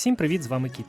Всім привіт, з вами Кіт.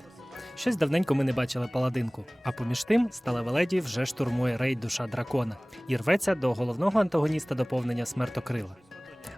Щось давненько ми не бачили паладинку, а поміж тим сталева леді вже штурмує рейд душа дракона і рветься до головного антагоніста доповнення смертокрила.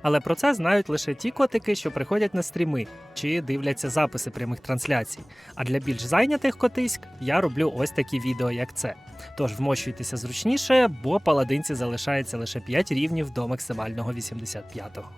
Але про це знають лише ті котики, що приходять на стріми чи дивляться записи прямих трансляцій. А для більш зайнятих котиськ я роблю ось такі відео, як це. Тож вмощуйтеся зручніше, бо паладинці залишається лише 5 рівнів до максимального 85-го.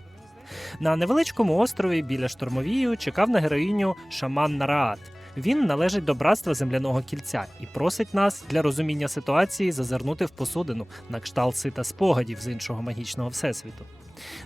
На невеличкому острові біля штормовію чекав на героїню шаман Нараат. Він належить до братства земляного кільця і просить нас для розуміння ситуації зазирнути в посудину на кшталт сита спогадів з іншого магічного всесвіту.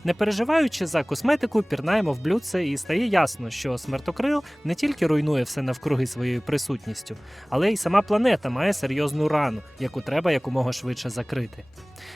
Не переживаючи за косметику, пірнаємо в блюдце і стає ясно, що смертокрил не тільки руйнує все навкруги своєю присутністю, але й сама планета має серйозну рану, яку треба якомога швидше закрити.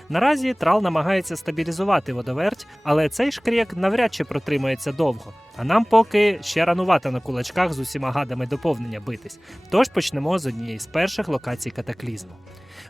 Наразі трал намагається стабілізувати водоверть, але цей шкрєк навряд чи протримається довго. А нам поки ще ранувато на кулачках з усіма гадами доповнення битись. Тож почнемо з однієї з перших локацій катаклізму.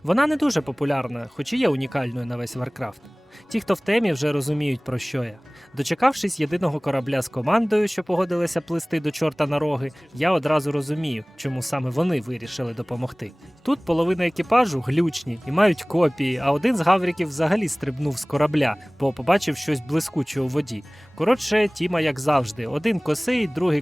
Вона не дуже популярна, хоч і є унікальною на весь Варкрафт. Ті, хто в темі, вже розуміють, про що я. Дочекавшись єдиного корабля з командою, що погодилися плисти до чорта на роги, я одразу розумію, чому саме вони вирішили допомогти. Тут половина екіпажу глючні і мають копії, а один з гавріків взагалі стрибнув з корабля, бо побачив щось блискуче у воді. Коротше, тіма, як завжди, один косий, другий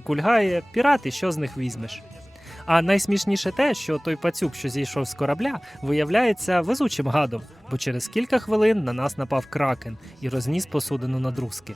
кульгає, пірати, що з них візьмеш. А найсмішніше те, що той пацюк, що зійшов з корабля, виявляється везучим гадом, бо через кілька хвилин на нас напав кракен і розніс посудину на друзки.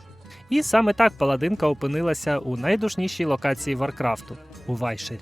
І саме так паладинка опинилася у найдушнішій локації Варкрафту у Вайшері.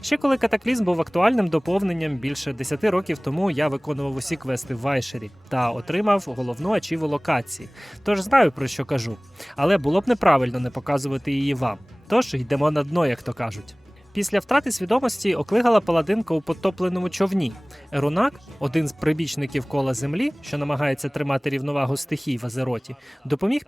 Ще коли катаклізм був актуальним доповненням більше 10 років тому я виконував усі квести в Вайшері та отримав головну ачіву локації. Тож знаю про що кажу. Але було б неправильно не показувати її вам. Тож йдемо на дно, як то кажуть. Після втрати свідомості оклигала паладинка у потопленому човні. Ерунак, один з прибічників кола землі, що намагається тримати рівновагу стихій в Азероті, допоміг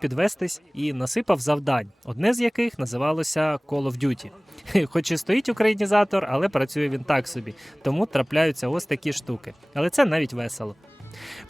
підвестись і насипав завдань, одне з яких називалося Call of Duty. Хоч і стоїть українізатор, але працює він так собі, тому трапляються ось такі штуки. Але це навіть весело.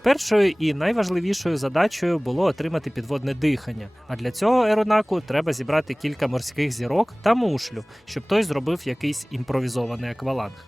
Першою і найважливішою задачею було отримати підводне дихання. А для цього еронаку треба зібрати кілька морських зірок та мушлю, щоб той зробив якийсь імпровізований акваланг.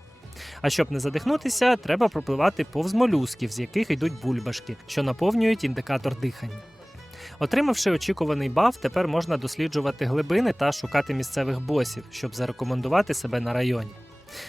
А щоб не задихнутися, треба пропливати повз молюсків, з яких йдуть бульбашки, що наповнюють індикатор дихання. Отримавши очікуваний баф, тепер можна досліджувати глибини та шукати місцевих босів, щоб зарекомендувати себе на районі.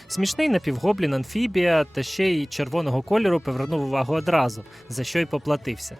Смішний напівгоблін амфібія та ще й червоного кольору повернув увагу одразу, за що й поплатився.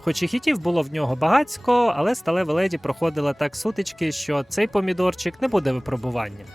Хоч і хітів було в нього багацько, але сталева леді проходила так сутички, що цей помідорчик не буде випробуванням.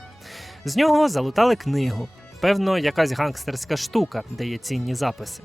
З нього залутали книгу, певно, якась гангстерська штука, де є цінні записи.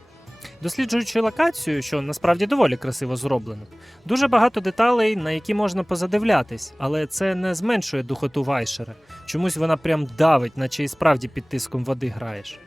Досліджуючи локацію, що насправді доволі красиво зроблено, дуже багато деталей, на які можна позадивлятись, але це не зменшує духоту Вайшера. Чомусь вона прям давить, наче і справді під тиском води граєш.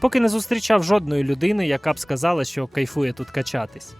Поки не зустрічав жодної людини, яка б сказала, що кайфує тут качатись.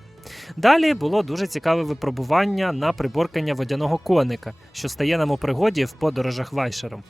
Далі було дуже цікаве випробування на приборкання водяного коника, що стає нам у пригоді в подорожах Вайшером.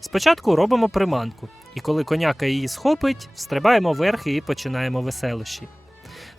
Спочатку робимо приманку, і коли коняка її схопить, встрибаємо вверх і починаємо веселощі.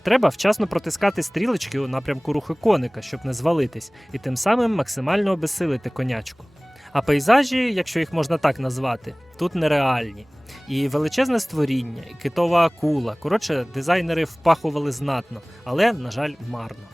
Треба вчасно протискати стрілочки у напрямку руху коника, щоб не звалитись, і тим самим максимально обесилити конячку. А пейзажі, якщо їх можна так назвати, тут нереальні. І величезне створіння, і китова акула. Коротше, дизайнери впахували знатно, але, на жаль, марно.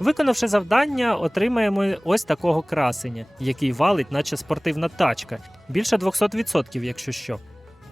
Виконавши завдання, отримаємо ось такого красення, який валить, наче спортивна тачка, більше 200%, якщо що.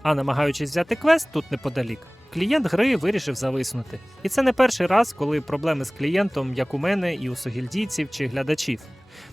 А намагаючись взяти квест тут неподалік, клієнт гри вирішив зависнути. І це не перший раз, коли проблеми з клієнтом, як у мене, і у согільдійців чи глядачів.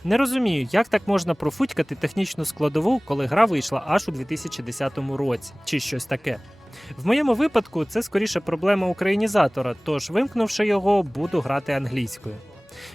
Не розумію, як так можна профутькати технічну складову, коли гра вийшла аж у 2010 році, чи щось таке. В моєму випадку це скоріше проблема українізатора, тож вимкнувши його, буду грати англійською.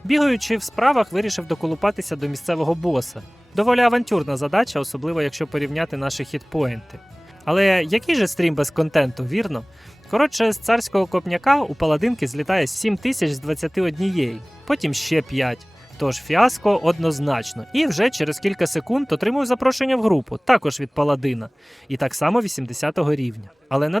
Бігаючи в справах, вирішив доколупатися до місцевого боса. Доволі авантюрна задача, особливо якщо порівняти наші хітпоінти. Але який же стрім без контенту, вірно? Коротше, з царського копняка у паладинки злітає 7 тисяч з 21, потім ще 5. Тож фіаско однозначно. І вже через кілька секунд отримую запрошення в групу, також від паладина, і так само 80-го рівня. Але на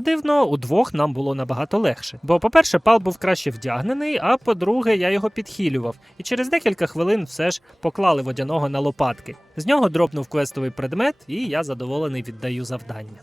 дивно, удвох нам було набагато легше. Бо, по-перше, пал був краще вдягнений, а по-друге, я його підхилював. І через декілька хвилин все ж поклали водяного на лопатки. З нього дропнув квестовий предмет, і я задоволений віддаю завдання.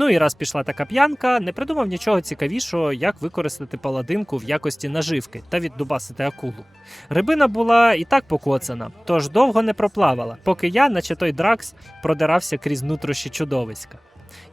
Ну і раз пішла така п'янка, не придумав нічого цікавішого, як використати паладинку в якості наживки та віддубасити акулу. Рибина була і так покоцана, тож довго не проплавала, поки я, наче той дракс, продирався крізь нутрощі чудовиська.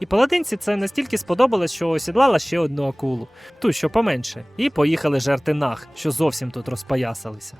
І паладинці це настільки сподобалось, що осідлала ще одну акулу, ту, що поменше, і поїхали жерти нах, що зовсім тут розпоясалися.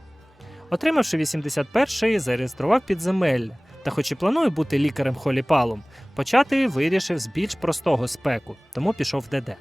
Отримавши 81-й, зареєстрував підземелля. Та, хоч і планую бути лікарем холіпалом, почати вирішив з більш простого спеку, тому пішов в ДД.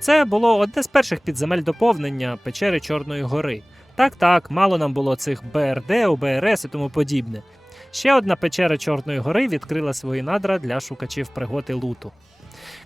Це було одне з перших підземель доповнення печери Чорної гори. Так, так, мало нам було цих БРД, ОБРС і тому подібне. Ще одна печера Чорної гори відкрила свої надра для шукачів пригод луту.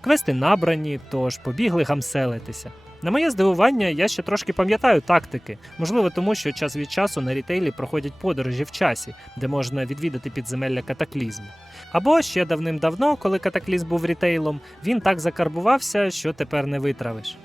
Квести набрані, тож побігли гамселитися. На моє здивування, я ще трошки пам'ятаю тактики, можливо, тому що час від часу на рітейлі проходять подорожі в часі, де можна відвідати підземелля катаклізму. Або ще давним-давно, коли катаклізм був рітейлом, він так закарбувався, що тепер не витравиш.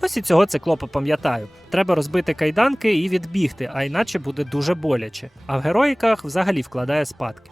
Ось і цього циклопа пам'ятаю. Треба розбити кайданки і відбігти, а іначе буде дуже боляче. А в героїках взагалі вкладає спадки.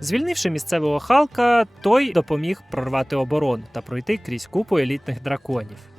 Звільнивши місцевого Халка, той допоміг прорвати оборону та пройти крізь купу елітних драконів.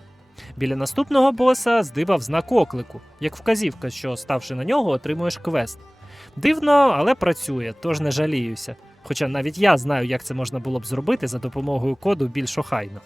Біля наступного боса здибав знак оклику, як вказівка, що, ставши на нього, отримуєш квест. Дивно, але працює, тож не жаліюся. Хоча навіть я знаю, як це можна було б зробити за допомогою коду більш охайно.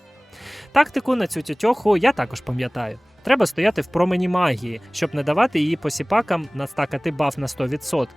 Тактику на цю тютьоху я також пам'ятаю. Треба стояти в промені магії, щоб не давати її посіпакам настакати баф на 100%.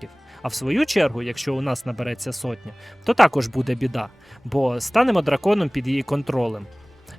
А в свою чергу, якщо у нас набереться сотня, то також буде біда, бо станемо драконом під її контролем.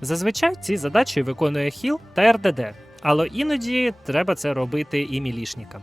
Зазвичай ці задачі виконує хіл та РДД, але іноді треба це робити і мілішникам.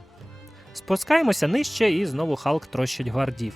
Спускаємося нижче і знову Халк трощить гвардів.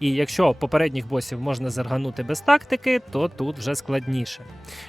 І якщо попередніх босів можна зерганути без тактики, то тут вже складніше.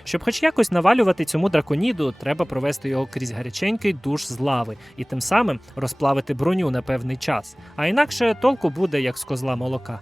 Щоб хоч якось навалювати цьому драконіду, треба провести його крізь гаряченький душ з лави і тим самим розплавити броню на певний час, а інакше толку буде як з козла молока.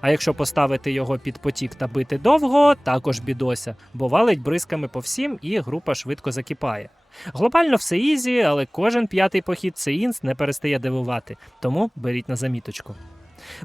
А якщо поставити його під потік та бити довго, також бідося, бо валить бризками по всім, і група швидко закипає. Глобально все ізі, але кожен п'ятий похід це інст не перестає дивувати, тому беріть на заміточку.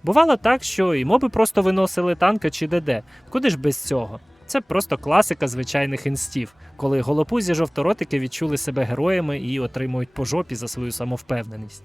Бувало так, що і моби просто виносили танка чи ДД. Куди ж без цього? Це просто класика звичайних інстів, коли голопузі жовторотики відчули себе героями і отримують по жопі за свою самовпевненість.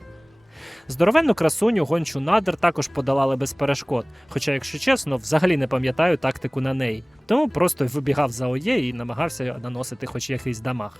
Здоровенну красуню гончу надр також подолали без перешкод, хоча, якщо чесно, взагалі не пам'ятаю тактику на неї, тому просто вибігав за ОЄ і намагався наносити хоч якийсь дамаг.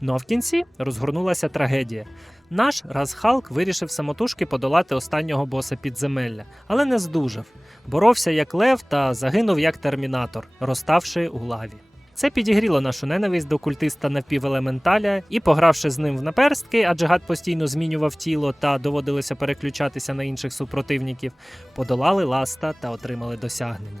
Ну а в кінці розгорнулася трагедія. Наш раз Халк вирішив самотужки подолати останнього боса підземелля, але не здужав. Боровся як лев та загинув як термінатор, розставши у лаві. Це підігріло нашу ненависть до культиста напівелементаля, і, погравши з ним в наперстки, адже гад постійно змінював тіло та доводилося переключатися на інших супротивників, подолали ласта та отримали досягнення.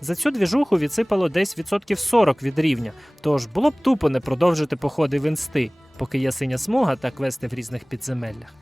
За цю двіжуху відсипало десь відсотків 40 від рівня, тож було б тупо не продовжити походи в інсти, поки є синя смуга та квести в різних підземеллях.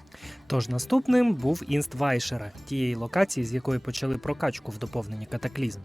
Тож наступним був інст Вайшера, тієї локації, з якої почали прокачку в доповненні катаклізм.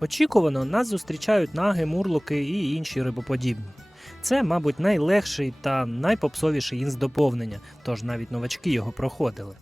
Очікувано нас зустрічають наги, мурлоки і інші рибоподібні. Це, мабуть, найлегший та найпопсовіший інст доповнення, тож навіть новачки його проходили.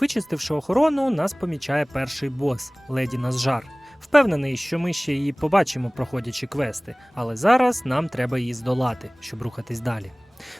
Вичистивши охорону, нас помічає перший бос леді Назжар. Впевнений, що ми ще її побачимо, проходячи квести, але зараз нам треба її здолати, щоб рухатись далі.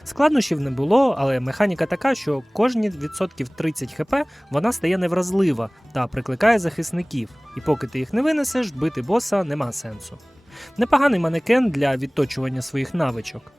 Складнощів не було, але механіка така, що кожні відсотків 30 хп вона стає невразлива та прикликає захисників, і поки ти їх не винесеш, бити боса нема сенсу. Непоганий манекен для відточування своїх навичок.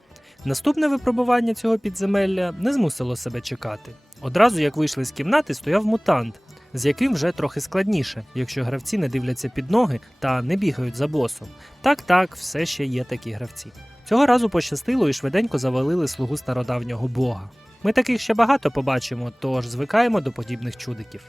Наступне випробування цього підземелля не змусило себе чекати. Одразу як вийшли з кімнати, стояв мутант, з яким вже трохи складніше, якщо гравці не дивляться під ноги та не бігають за босом. Так, так, все ще є такі гравці. Цього разу пощастило і швиденько завалили слугу стародавнього бога. Ми таких ще багато побачимо, тож звикаємо до подібних чудиків.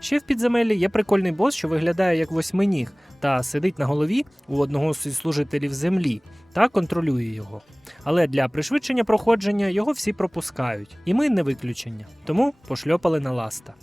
Ще в підземеллі є прикольний бос, що виглядає як восьминіг, та сидить на голові у одного з служителів землі та контролює його. Але для пришвидшення проходження його всі пропускають, і ми не виключення. Тому пошльопали на ласта.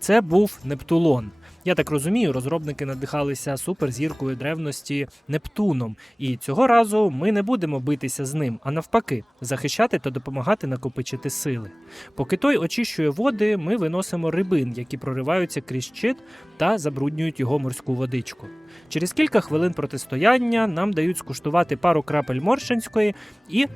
Це був Нептулон. Я так розумію, розробники надихалися суперзіркою древності Нептуном, і цього разу ми не будемо битися з ним, а навпаки, захищати та допомагати накопичити сили. Поки той очищує води, ми виносимо рибин, які прориваються крізь щит та забруднюють його морську водичку. Через кілька хвилин протистояння нам дають скуштувати пару крапель морщинської, і,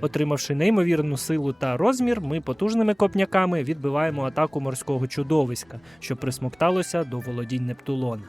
отримавши неймовірну силу та розмір, ми потужними копняками відбиваємо атаку морського чудовиська, що присмокталося до володінь Нептулона.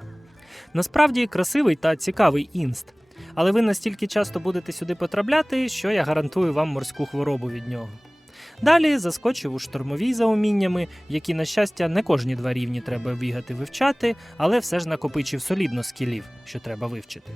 Насправді красивий та цікавий інст. Але ви настільки часто будете сюди потрапляти, що я гарантую вам морську хворобу від нього. Далі заскочив у штормовій за уміннями, які, на щастя, не кожні два рівні треба бігати вивчати, але все ж накопичив солідно скілів, що треба вивчити.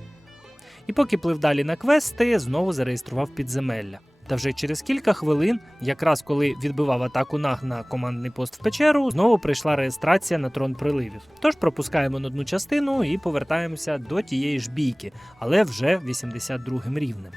І поки плив далі на квести, знову зареєстрував підземелля. Та вже через кілька хвилин, якраз коли відбивав атаку наг на командний пост в печеру, знову прийшла реєстрація на трон приливів. Тож пропускаємо на одну частину і повертаємося до тієї ж бійки, але вже 82 рівнем.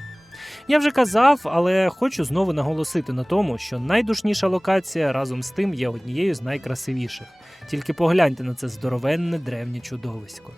Я вже казав, але хочу знову наголосити на тому, що найдушніша локація разом з тим є однією з найкрасивіших. Тільки погляньте на це здоровенне древнє чудовисько.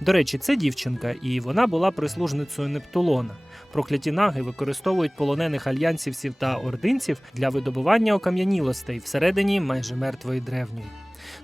До речі, це дівчинка, і вона була прислужницею Нептулона. Прокляті наги використовують полонених альянсівців та ординців для видобування окам'янілостей всередині майже мертвої древньої.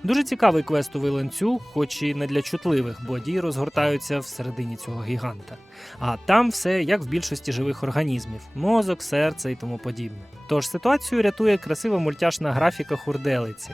Дуже цікавий квестовий ланцюг, хоч і не для чутливих, бо дії розгортаються всередині цього гіганта. А там все як в більшості живих організмів: мозок, серце і тому подібне. Тож ситуацію рятує красива мультяшна графіка хурделиці.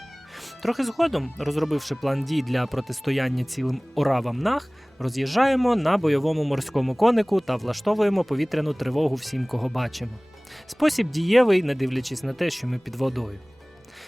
Трохи згодом, розробивши план дій для протистояння цілим оравам наг, роз'їжджаємо на бойовому морському конику та влаштовуємо повітряну тривогу всім, кого бачимо. Спосіб дієвий, не дивлячись на те, що ми під водою.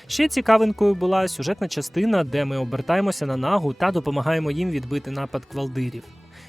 Ще цікавинкою була сюжетна частина, де ми обертаємося на нагу та допомагаємо їм відбити напад квалдирів.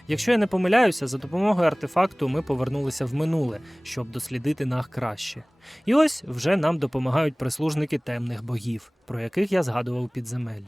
Якщо я не помиляюся, за допомогою артефакту ми повернулися в минуле, щоб дослідити наг краще. І ось вже нам допомагають прислужники темних богів, про яких я згадував підземеллі.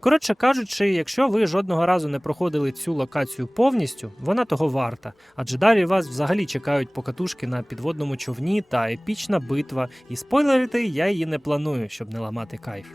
Коротше кажучи, якщо ви жодного разу не проходили цю локацію повністю, вона того варта, адже далі вас взагалі чекають покатушки на підводному човні та епічна битва, і спойлерити я її не планую, щоб не ламати кайф.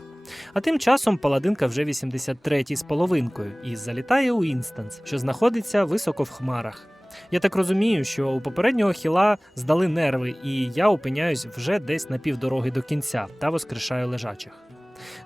А тим часом паладинка вже 83-й з половинкою і залітає у інстанс, що знаходиться високо в хмарах. Я так розумію, що у попереднього хіла здали нерви, і я опиняюсь вже десь на півдороги до кінця та воскрешаю лежачих.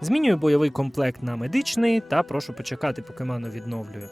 Змінюю бойовий комплект на медичний та прошу почекати, поки ману відновлюю.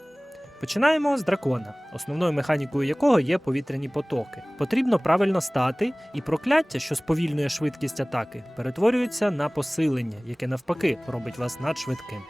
Починаємо з дракона, основною механікою якого є повітряні потоки. Потрібно правильно стати, і прокляття, що сповільнює швидкість атаки, перетворюється на посилення, яке навпаки робить вас надшвидким.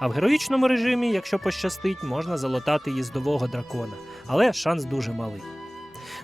А в героїчному режимі, якщо пощастить, можна залотати їздового дракона, але шанс дуже малий.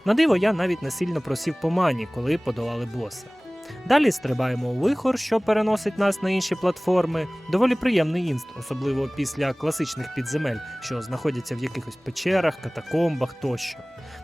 На диво, я навіть не сильно просів по мані, коли подолали боса. Далі стрибаємо у вихор, що переносить нас на інші платформи. Доволі приємний інст, особливо після класичних підземель, що знаходяться в якихось печерах, катакомбах тощо.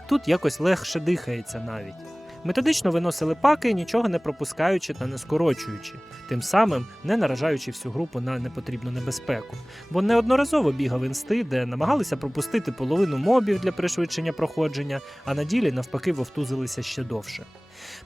Тут якось легше дихається навіть. Методично виносили паки, нічого не пропускаючи та не скорочуючи, тим самим не наражаючи всю групу на непотрібну небезпеку. Бо неодноразово бігав інсти, де намагалися пропустити половину мобів для пришвидшення проходження, а на ділі навпаки вовтузилися ще довше.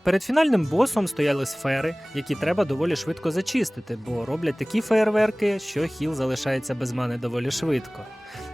Перед фінальним босом стояли сфери, які треба доволі швидко зачистити, бо роблять такі феєрверки, що хіл залишається без мани доволі швидко.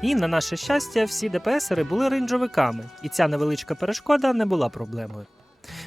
І на наше щастя, всі ДПСери були рейнджовиками, і ця невеличка перешкода не була проблемою.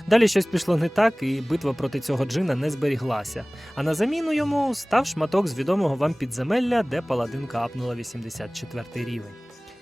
Далі щось пішло не так, і битва проти цього джина не зберіглася. А на заміну йому став шматок з відомого вам підземелля, де паладинка апнула 84 рівень.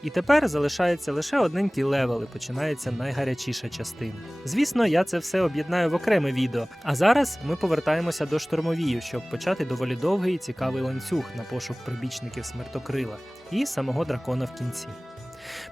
І тепер залишається лише одненький левел і починається найгарячіша частина. Звісно, я це все об'єднаю в окреме відео. А зараз ми повертаємося до штурмовію, щоб почати доволі довгий і цікавий ланцюг на пошук прибічників смертокрила і самого дракона в кінці.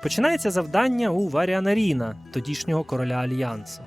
Починається завдання у Варіанаріна, тодішнього короля Альянсу.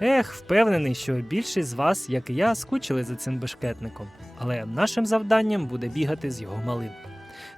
Ех, впевнений, що більшість з вас, як і я, скучили за цим бешкетником, але нашим завданням буде бігати з його малим.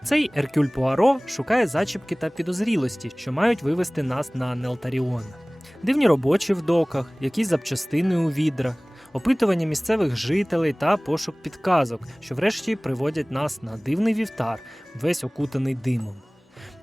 Цей Еркюль Пуаро шукає зачіпки та підозрілості, що мають вивести нас на Нелтаріон. Дивні робочі в доках, якісь запчастини у відрах, опитування місцевих жителей та пошук підказок, що врешті приводять нас на дивний вівтар, весь окутаний димом.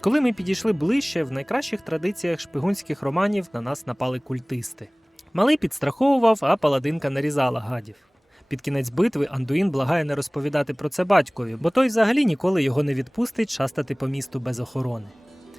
Коли ми підійшли ближче, в найкращих традиціях шпигунських романів на нас напали культисти. Малий підстраховував, а паладинка нарізала гадів. Під кінець битви Андуїн благає не розповідати про це батькові, бо той взагалі ніколи його не відпустить шастати по місту без охорони.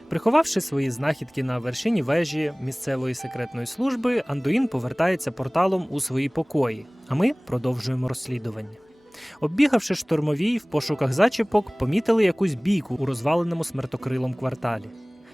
Приховавши свої знахідки на вершині вежі місцевої секретної служби, Андуїн повертається порталом у свої покої, а ми продовжуємо розслідування. Оббігавши штурмовій в пошуках зачіпок, помітили якусь бійку у розваленому смертокрилом кварталі.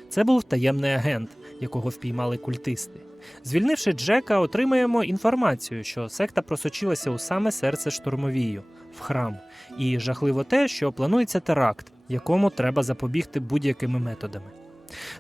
Це був таємний агент, якого впіймали культисти. Звільнивши Джека, отримаємо інформацію, що секта просочилася у саме серце штурмовію в храм, і жахливо те, що планується теракт, якому треба запобігти будь-якими методами.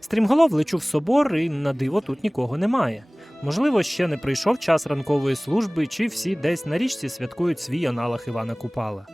Стрімголов лечу в собор, і на диво тут нікого немає. Можливо, ще не прийшов час ранкової служби, чи всі десь на річці святкують свій аналог Івана Купала.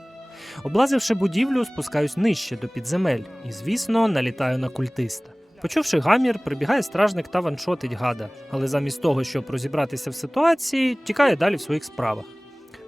Облазивши будівлю, спускаюсь нижче до підземель і, звісно, налітаю на культиста. Почувши гамір, прибігає стражник та ваншотить гада, але замість того, щоб розібратися в ситуації, тікає далі в своїх справах.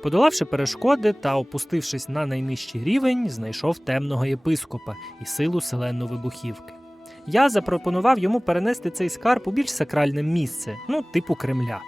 Подолавши перешкоди та опустившись на найнижчий рівень, знайшов темного єпископа і силу селену вибухівки. Я запропонував йому перенести цей скарб у більш сакральне місце, ну, типу Кремля.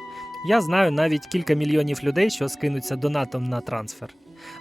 Я знаю навіть кілька мільйонів людей, що скинуться донатом на трансфер.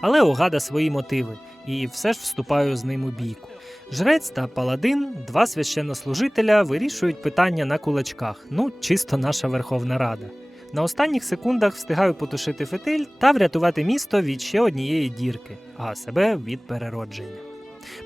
Але у гада свої мотиви, і все ж вступаю з ним у бійку. Жрець та паладин, два священнослужителя, вирішують питання на кулачках. Ну, чисто наша Верховна Рада. На останніх секундах встигаю потушити фитиль та врятувати місто від ще однієї дірки, а себе від переродження.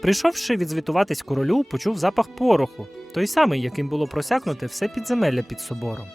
Прийшовши відзвітуватись королю, почув запах пороху, той самий, яким було просякнуте все підземелля під собором.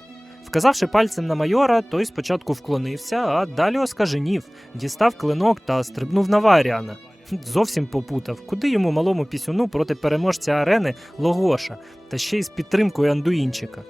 Вказавши пальцем на майора, той спочатку вклонився, а далі оскаженів, дістав клинок та стрибнув на Варіана. Зовсім попутав, куди йому малому пісюну проти переможця арени Логоша, та ще й з підтримкою Андуїнчика.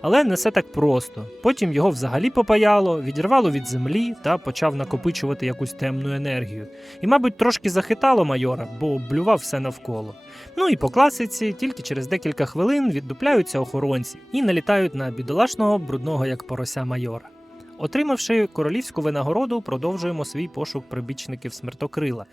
Але не все так просто. Потім його взагалі попаяло, відірвало від землі та почав накопичувати якусь темну енергію. І, мабуть, трошки захитало майора, бо облював все навколо. Ну і по класиці, тільки через декілька хвилин віддупляються охоронці і налітають на бідолашного, брудного як порося майора. Отримавши королівську винагороду, продовжуємо свій пошук прибічників смертокрила,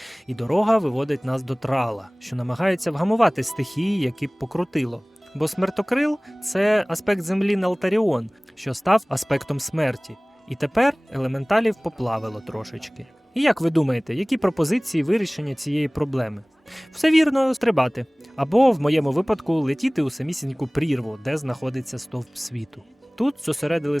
і дорога виводить нас до трала, що намагається вгамувати стихії, які б покрутило. Бо смертокрил це аспект землі Налтаріон, що став аспектом смерті. І тепер елементалів поплавило трошечки. І як ви думаєте, які пропозиції вирішення цієї проблеми? Все вірно, стрибати. Або, в моєму випадку, летіти у самісіньку прірву, де знаходиться стовп світу. Тут зосередили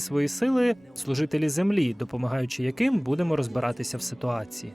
свої сили служителі землі, допомагаючи яким будемо розбиратися в ситуації.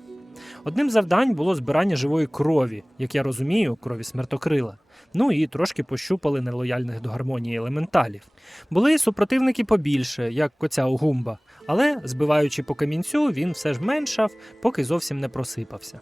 Одним завдань було збирання живої крові, як я розумію, крові смертокрила. Ну і трошки пощупали нелояльних до гармонії елементалів. Були і супротивники побільше, як коця Огумба, але, збиваючи по камінцю, він все ж меншав, поки зовсім не просипався.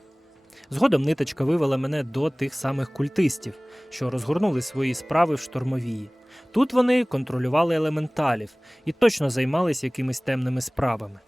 Згодом ниточка вивела мене до тих самих культистів, що розгорнули свої справи в штормовії. Тут вони контролювали елементалів і точно займались якимись темними справами.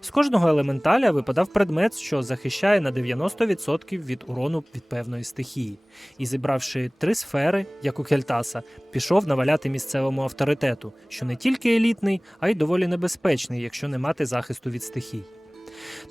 З кожного елементаля випадав предмет, що захищає на 90% від урону від певної стихії, і зібравши три сфери, як у Кельтаса, пішов наваляти місцевому авторитету, що не тільки елітний, а й доволі небезпечний, якщо не мати захисту від стихій.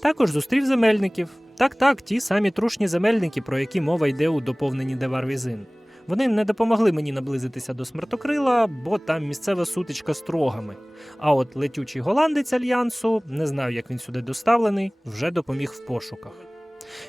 Також зустрів земельників. Так, так, ті самі трушні земельники, про які мова йде у доповненні Деварвізин. Вони не допомогли мені наблизитися до смертокрила, бо там місцева сутичка з трогами. А от летючий голландець альянсу, не знаю, як він сюди доставлений, вже допоміг в пошуках.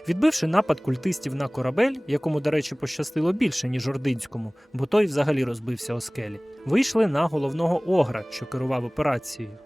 Відбивши напад культистів на корабель, якому, до речі, пощастило більше, ніж ординському, бо той взагалі розбився о скелі, вийшли на головного огра, що керував операцією.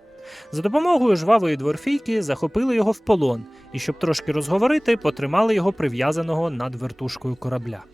За допомогою жвавої дворфійки захопили його в полон і, щоб трошки розговорити, потримали його прив'язаного над вертушкою корабля.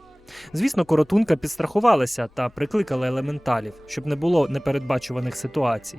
Звісно, коротунка підстрахувалася та прикликала елементалів, щоб не було непередбачуваних ситуацій.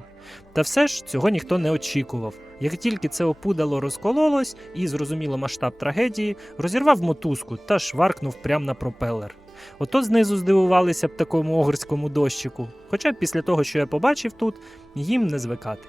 Та все ж цього ніхто не очікував. Як тільки це опудало розкололось і зрозуміло масштаб трагедії, розірвав мотузку та шваркнув прямо на пропелер. Ото знизу здивувалися б такому огрському дощику, хоча після того, що я побачив тут, їм не звикати.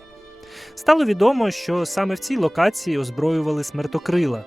Стало відомо, що саме в цій локації озброювали смертокрила,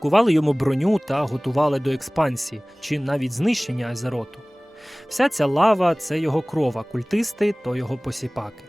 кували йому броню та готували до експансії чи навіть знищення Азероту. Вся ця лава це його кров, а культисти то його посіпаки.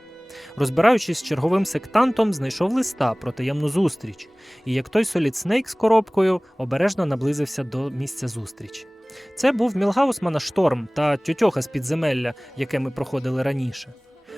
Розбираючись з черговим сектантом, знайшов листа про таємну зустріч, і як той Солід Снейк з коробкою обережно наблизився до місця зустрічі. Це був Мілгаусмана Шторм та тьотьоха з підземелля, яке ми проходили раніше.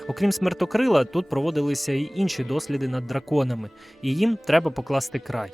Окрім смертокрила, тут проводилися й інші досліди над драконами, і їм треба покласти край.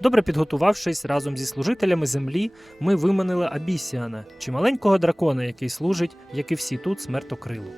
Добре підготувавшись разом зі служителями землі, ми виманили Абісіана, чи маленького дракона, який служить, як і всі тут, смертокрилу.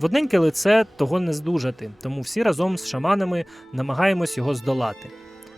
В одненьке лице того не здужати, тому всі разом з шаманами намагаємось його здолати.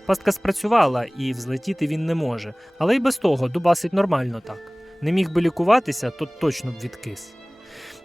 Пастка спрацювала, і взлетіти він не може, але й без того дубасить нормально так. Не міг би лікуватися, то точно б відкис.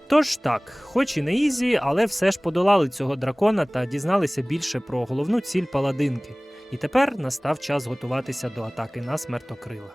Тож так, хоч і не ізі, але все ж подолали цього дракона та дізналися більше про головну ціль паладинки. І тепер настав час готуватися до атаки на смертокрила.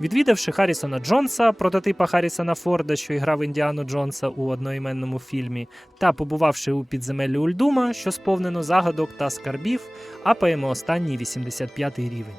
Відвідавши Харрісона Джонса, прототипа Харрісона Форда, що грав Індіану Джонса у одноіменному фільмі, та побувавши у підземеллі Ульдума, що сповнено загадок та скарбів, апаємо останній 85-й рівень.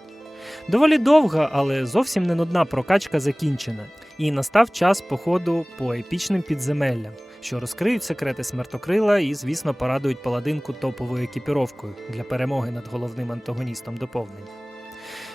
Доволі довга, але зовсім не нудна прокачка закінчена, і настав час походу по епічним підземеллям, що розкриють секрети смертокрила і, звісно, порадують паладинку топовою екіпіровкою для перемоги над головним антагоністом доповнення.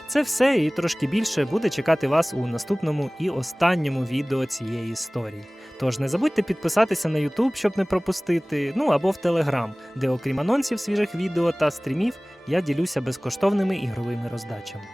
Це все і трошки більше буде чекати вас у наступному і останньому відео цієї історії. Тож не забудьте підписатися на YouTube, щоб не пропустити, ну або в Telegram, де окрім анонсів свіжих відео та стрімів, я ділюся безкоштовними ігровими роздачами.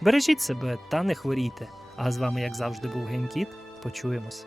Бережіть себе та не хворійте. А з вами, як завжди, був GameKit. Почуємось.